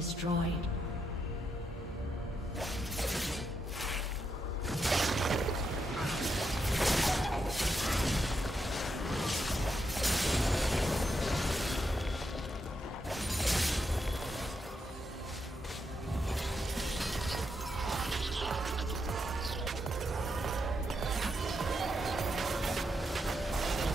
Destroyed.